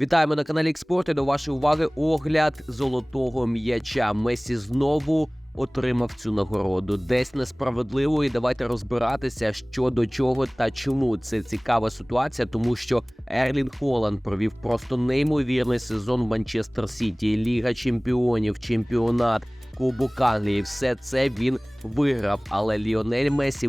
Вітаємо на каналі Експорт і до вашої уваги огляд золотого м'яча. Месі знову отримав цю нагороду. Десь несправедливо, і давайте розбиратися, що до чого та чому. Це цікава ситуація, тому що Ерлін Холланд провів просто неймовірний сезон в Манчестер Сіті, Ліга Чемпіонів, чемпіонат. Кубок Англії, все це він виграв. Але Ліонель Месі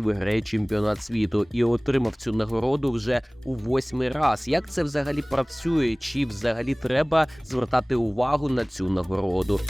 виграє чемпіонат світу і отримав цю нагороду вже у восьмий раз. Як це взагалі працює? Чи взагалі треба звертати увагу на цю нагороду?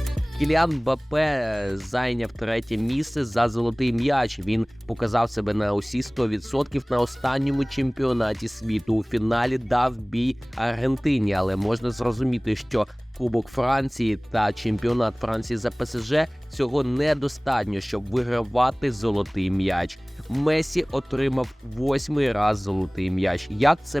Кіліан Мбаппе зайняв третє місце за золотий м'яч. Він показав себе на усі 100% на останньому чемпіонаті світу. У фіналі дав бій Аргентині, але можна зрозуміти, що Кубок Франції та чемпіонат Франції за ПСЖ цього недостатньо, щоб вигравати золотий м'яч. Месі отримав восьмий раз золотий м'яч. Як це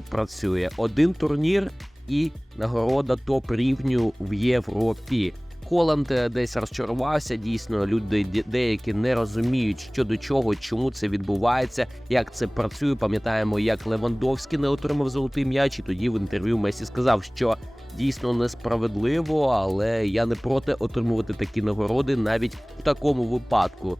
працює? Один турнір і нагорода топ рівню в Європі. Холланд е, десь розчарувався. Дійсно, люди деякі не розуміють, що до чого, чому це відбувається, як це працює. Пам'ятаємо, як Левандовський не отримав золотий м'яч, і тоді в інтерв'ю Месі сказав, що дійсно несправедливо, але я не проти отримувати такі нагороди навіть в такому випадку.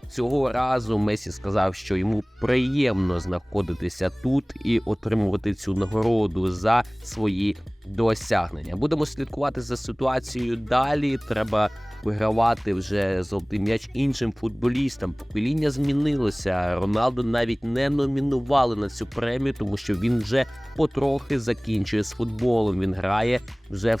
Цього разу Месі сказав, що йому приємно знаходитися тут і отримувати цю нагороду за свої досягнення. Будемо слідкувати за ситуацією далі. Треба вигравати вже золотий м'яч іншим футболістам. Покоління змінилося. Роналду навіть не номінували на цю премію, тому що він вже потрохи закінчує з футболом. Він грає вже в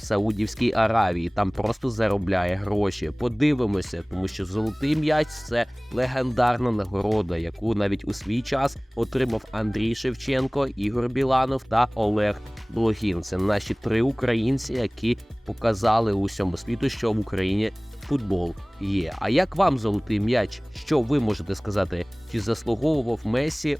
Саудівській Аравії. Там просто заробляє гроші. Подивимося, тому що золотий м'яч це легендарна нагорода, яку навіть у свій час отримав Андрій Шевченко, Ігор Біланов та Олег Блохін. Це наші три українці, які показали усьому світу, що в Україні футбол є. А як вам золотий м'яч? Що ви можете сказати? Чи заслуговував Месі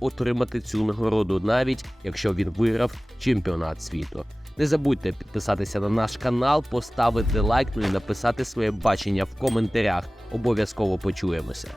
отримати цю нагороду, навіть якщо він виграв чемпіонат світу? Не забудьте підписатися на наш канал, поставити лайк, ну і написати своє бачення в коментарях. Обов'язково почуємося.